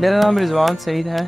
मेरा नाम रिजवान सईद है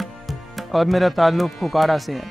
और मेरा ताल्लुक़ कुकाड़ा से है।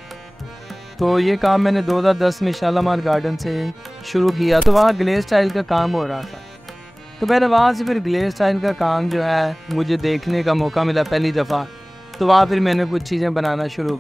तो ये काम मैंने 2010 में शालामार गार्डन से शुरू किया। तो वहाँ ग्लेस स्टाइल का काम हो रहा था। तो मैंने वहाँ से फिर ग्लेस स्टाइल का काम जो है, मुझे देखने का मौका मिला पहली दफ़ा। तो वहाँ फिर मैंने कुछ चीज़ें बनाना शुरू।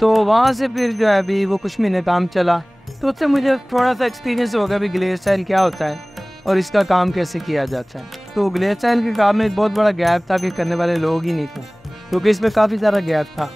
तो वहाँ से फिर जो है अभी वो कुछ महीने काम चला। तो उससे मुझे थोड़ा सा एक्सपीरियंस हो गया भी ग्लेस स्टाइल क्या होता है और इसका काम कैसे किया जाता है। तो ग्लेस स्टाइल के काम में एक बहुत बड़ा गैप था कि करने वाले लोग ही नहीं थे क्योंकि इसमें काफ़ी सारा गैप था।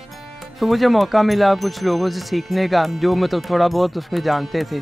तो मुझे मौका मिला कुछ लोगों से सीखने का जो मतलब थोड़ा बहुत उसमें जानते थे।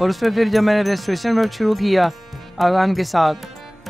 और उसमें फिर जब मैंने रजिस्ट्रेशन वर्क शुरू किया आगान के साथ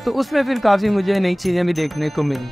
तो उसमें फिर काफ़ी मुझे नई चीज़ें भी देखने को मिली।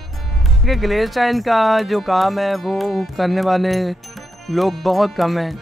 क्योंकि स्टाइल का जो काम है वो करने वाले लोग बहुत कम हैं।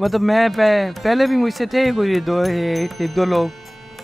मतलब मैं पह, पहले भी मुझसे थे कोई दो एक दो लोग।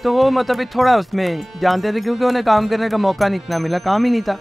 तो वो मतलब थोड़ा उसमें जानते थे क्योंकि उन्हें काम करने का मौका नहीं इतना मिला, काम ही नहीं था।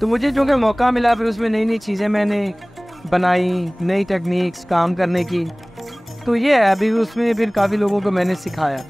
तो मुझे जो कि मौका मिला, फिर उसमें नई नई चीज़ें मैंने बनाई, नई टेक्निक्स काम करने की। तो ये है, अभी उसमें फिर काफ़ी लोगों को मैंने सिखाया।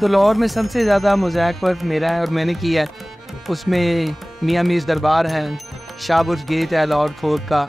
तो लाहौर में सबसे ज़्यादा मोजैक वर्क मेरा है और मैंने किया है। उसमें मियाँ मीर दरबार है शाहबुज गेट है लाहौर फोर्ट का,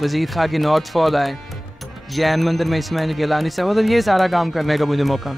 वज़ीर खां की नॉर्थ फॉल है जैन मंदिर में इसमें गिलानी से मतलब ये सारा काम करने का मुझे मौका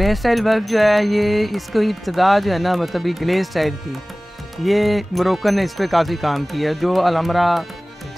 हेयर स्टाइल वर्क जो है, ये इसको इब्तदा जो है ना मतलब ये ग्ले स्टाइल की ये मरोकन ने इस पर काफ़ी काम किया, जो अलमरा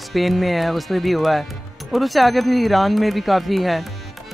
स्पेन में है उस पर भी हुआ है। और उससे आगे फिर ईरान में भी काफ़ी है।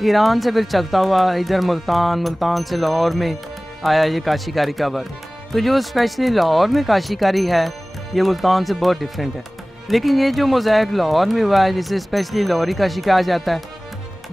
ईरान से फिर चलता हुआ इधर मुल्तान मुल्तान से लाहौर में आया ये काशीकारी का वर्क तो जो स्पेशली लाहौर में काशीकारी है, ये मुल्तान से बहुत डिफरेंट है। लेकिन ये जो मोज़ैक लाहौर में हुआ है, जिसे स्पेशली लाहौरी काशी कहा जाता है,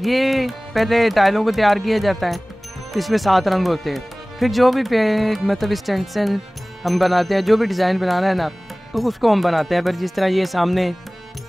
ये पहले टाइलों को तैयार किया जाता है। इसमें सात रंग होते हैं। फिर जो भी पे मतलब स्टेंसन हम बनाते हैं, जो भी डिज़ाइन बनाना है ना तो उसको हम बनाते हैं। पर जिस तरह ये सामने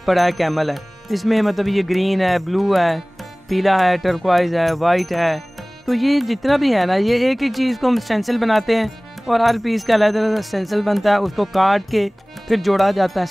पड़ा है कैमल है। इसमें मतलब ये ग्रीन है, ब्लू है, पीला है टर्कवाइज है वाइट है। तो ये जितना भी है ना, ये एक ही चीज़ को हम स्टेंसिल बनाते हैं और हर पीस का अलग अलग स्टेंसिल बनता है, उसको काट के फिर जोड़ा जाता है।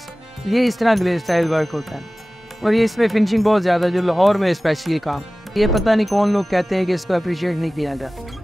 ये इस तरह ग्ले स्टाइल वर्क होता है। और ये इसमें फिनिशिंग बहुत ज़्यादा, जो लाहौर में स्पेशली काम। ये पता नहीं कौन लोग कहते हैं कि इसको अप्रिशिएट नहीं किया जाता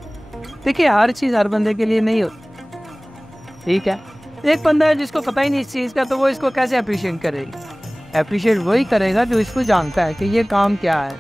देखिए, हर चीज़ हर बंदे के लिए नहीं होती। ठीक है? एक बंदा है जिसको पता ही नहीं इस चीज़ का तो वो इसको कैसे अप्रिशिएट करेगा? अप्रिशिएट वही करेगा जो इसको जानता है कि ये काम क्या है।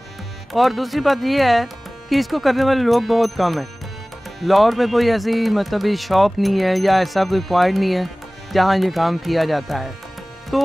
और दूसरी बात ये है कि इसको करने वाले लोग बहुत कम हैं। लाहौर में कोई ऐसी मतलब शॉप नहीं है या ऐसा कोई पॉइंट नहीं है जहाँ ये काम किया जाता है। तो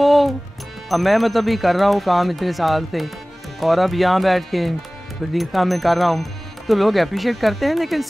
अब मैं मतलब ये कर रहा हूँ काम इतने साल से और अब यहाँ बैठ के प्रदीप काम में कर रहा हूँ। तो लोग अप्रिशिएट करते हैं, लेकिन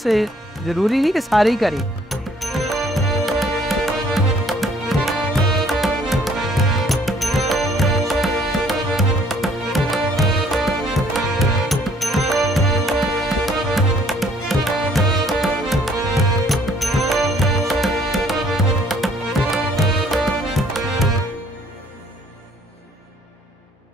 ज़रूरी नहीं कि सारे ही करें।